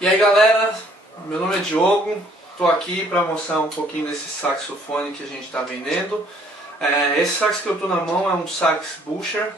E aí galera, meu nome é Diogo, estou aqui para mostrar um pouquinho desse saxofone que a gente está vendendo. É, esse sax que eu estou na mão é um sax Busher,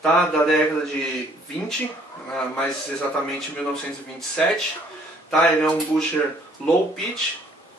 tá? da década de 20, né? mais exatamente 1927. Tá? Ele é um Busher low pitch,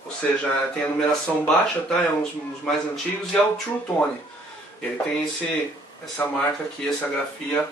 ou seja, tem a numeração baixa, tá? é um dos mais antigos, e é o True Tone. Ele tem esse, essa marca aqui, essa grafia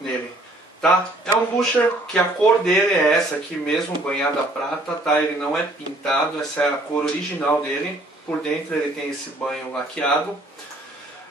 nele tá? É um busher que a cor dele é essa aqui mesmo, banhada prata, tá? Ele não é pintado, essa é a cor original dele. Por dentro ele tem esse banho laqueado.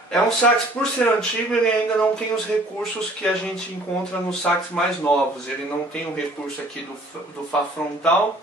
É um sax, por ser antigo, ele ainda não tem os recursos que a gente encontra nos sax mais novos. Ele não tem o recurso aqui do, do Fá frontal,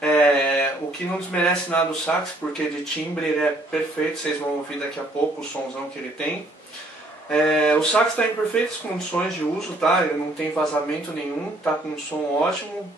é, o que não desmerece nada do sax, porque de timbre ele é perfeito, vocês vão ouvir daqui a pouco o somzão que ele tem. É, o sax está em perfeitas condições de uso, tá? Ele não tem vazamento nenhum, tá com um som ótimo,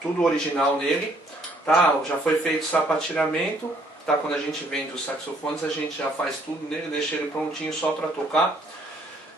tudo original nele, tá? Já foi feito sapatilhamento, tá? Quando a gente vende os saxofones, a gente já faz tudo nele, deixa ele prontinho só para tocar.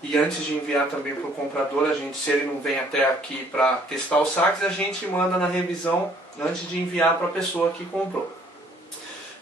E antes de enviar também para o comprador, a gente, se ele não vem até aqui para testar o sax, a gente manda na revisão antes de enviar para a pessoa que comprou.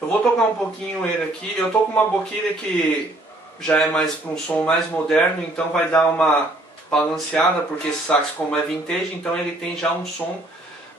Eu vou tocar um pouquinho ele aqui. Eu tô com uma boquilha que já é mais para um som mais moderno, então vai dar uma balanceada, porque esse sax como é vintage, então ele tem já um som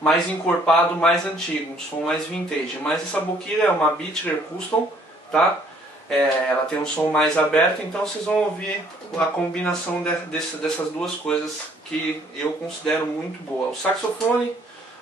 mais encorpado, mais antigo, um som mais vintage. Mas essa boquilha é uma Beechler Custom, tá? É, ela tem um som mais aberto, então vocês vão ouvir a combinação de, desse, dessas duas coisas que eu considero muito boa. O saxofone,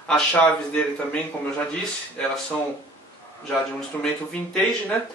as chaves dele também, como eu já disse, elas são já de um instrumento vintage, né?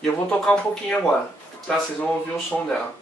E eu vou tocar um pouquinho agora. Tá? Vocês vão ouvir o som dela.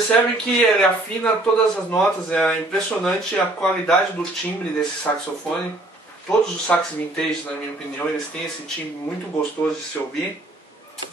Percebe que ele afina todas as notas, é impressionante a qualidade do timbre desse saxofone. Todos os sax vintage, na minha opinião, eles têm esse timbre muito gostoso de se ouvir.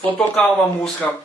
Vou tocar uma música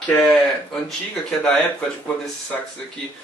que é antiga, que é da época de quando esses sax aqui,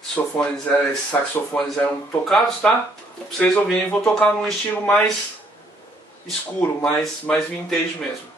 saxofones, esses saxofones eram tocados, tá? Pra vocês ouvirem, vou tocar num estilo mais escuro, mais, mais vintage mesmo.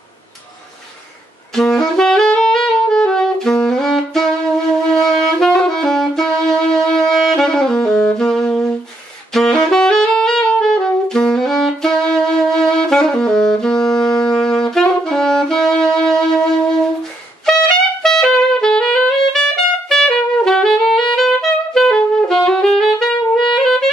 É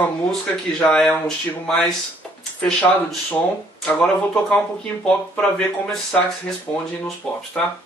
uma música que já é um estilo mais fechado de som. Agora eu vou tocar um pouquinho pop para ver como esse sax responde nos pops, tá?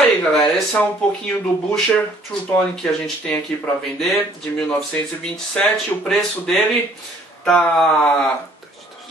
Isso aí, galera. Esse é um pouquinho do Busher True Tone que a gente tem aqui para vender, de 1927. O preço dele tá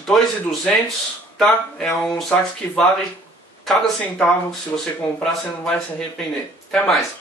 2.200, tá? É um sax que vale cada centavo. Se você comprar, você não vai se arrepender. Até mais.